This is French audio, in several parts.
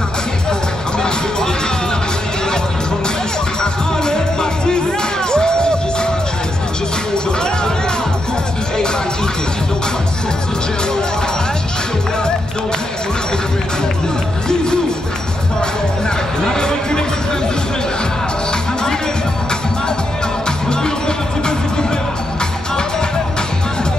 Allez,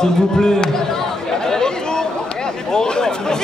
S'il vous plaît.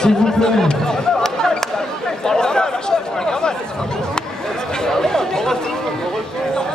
S'il vous plaît.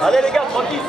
Allez les gars, tranquille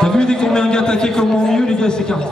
T'as vu dès qu'on met un gars attaqué comme au milieu, les gars s'écartent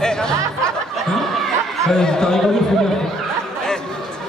Hein Ouais, t'as rigolé, faut bien.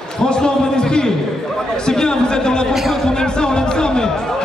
Franchement, bon esprit, c'est bien, vous êtes dans la confiance, on aime ça, on aime ça, mais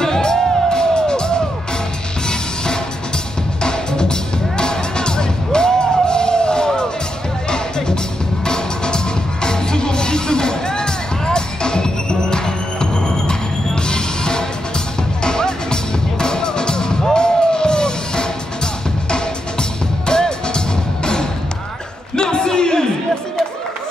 Merci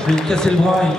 je vais lui casser le bras. et-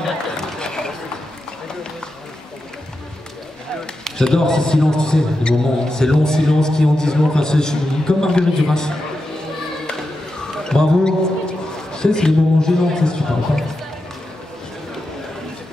J'adore ces silences, tu sais, les moments, ces longs silences qui en disent long, enfin, je suis comme Marguerite Duras. Bravo. Tu sais, c'est les moments gênants, tu sais.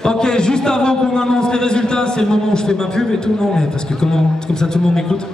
Ok, juste avant qu'on annonce les résultats, c'est le moment où je fais ma pub et tout, non, mais parce que comment, comme ça tout le monde m'écoute.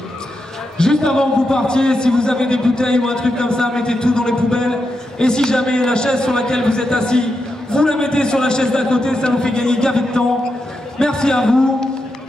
Juste avant que vous partiez, si vous avez des bouteilles ou un truc comme ça, mettez tout dans les poubelles. Et si jamais la chaise sur laquelle vous êtes assis, vous la mettez sur la chaise d'à côté, ça nous fait gagner gavé de temps. Merci à vous.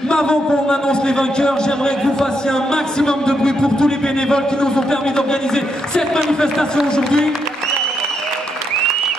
Mais avant qu'on annonce les vainqueurs, j'aimerais que vous fassiez un maximum de bruit pour tous les bénévoles qui nous ont permis d'organiser cette manifestation aujourd'hui.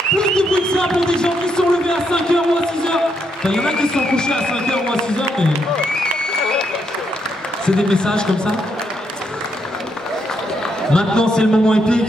Plus de bruit que ça pour des gens qui sont levés à 5h ou à 6h. Enfin, il y en a qui sont couchés à 5h ou à 6h, mais... C'est des messages comme ça. Maintenant, c'est le moment épique.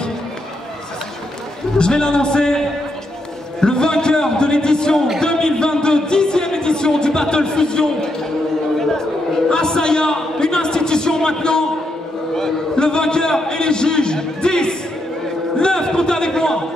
Je vais l'annoncer. Le vainqueur de l'édition 2022, 10e édition du Battle Fusion. Asaya, une institution maintenant. Le vainqueur et les juges. 10, 9, comptez avec moi.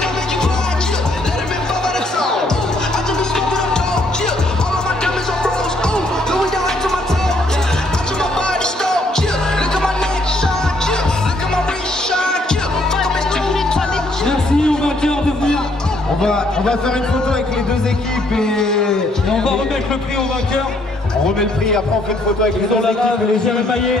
On va, faire une photo avec les deux équipes et, Et on va remettre le prix aux vainqueurs. on remet le prix. Après, on fait une photo avec les deux sont là-bas, équipes. et les Jérémy Maillet.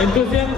Et le deuxième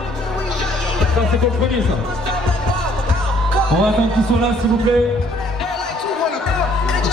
Ça, c'est pour le premier, ça. On va attendre qu'ils soient là, s'il vous plaît.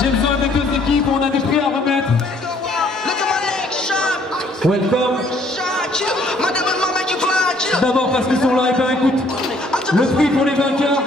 J'ai besoin des deux équipes, on a des prix à remettre. Welcome. D'abord parce qu'ils sont là, et ben écoute, le prix pour les vainqueurs,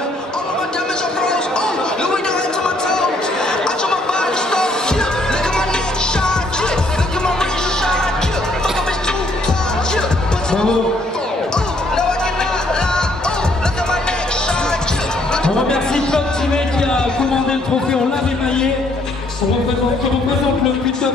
On représente, on représente le Putain.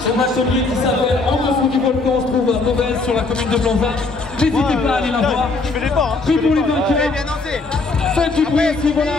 Son atelier qui s'appelle En dessous du volcan se trouve à Beauvais sur la commune de Blanzac. N'hésitez pas à aller la voir. Prix pour les vainqueurs. Faites du bruit aussi, voilà.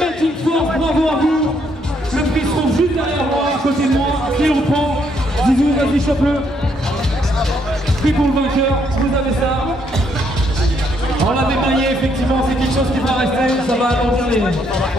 Making Force, bravo à vous. Le prix se trouve juste derrière moi, à côté de moi. Qui on prend Zizou, vas-y, chope-le. Prix pour le vainqueur, vous avez ça. On l'a démaillé, effectivement, c'est quelque chose qui va rester, ça va alourdir les...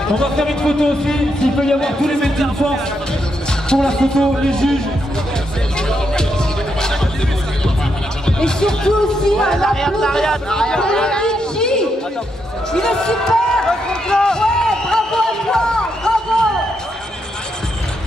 On va faire une photo aussi, s'il peut y avoir tous les médecins force pour la photo, les juges. Et surtout aussi un applaudissement pour. Il est super. Ouais, bravo à toi Bravo.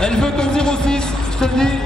Elle veut comme 06, je te le dis.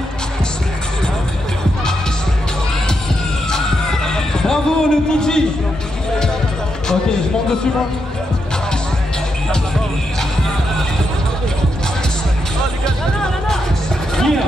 Bravo le Fidji Ok, je monte dessus moi. Yeah.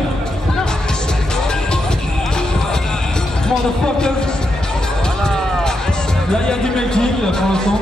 Là il y a du making là pour l'instant.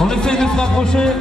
On essaye de se rapprocher.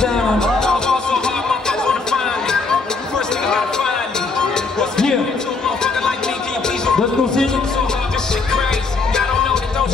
Down.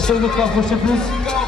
D'autres consignes Essaye de te rapprocher plus.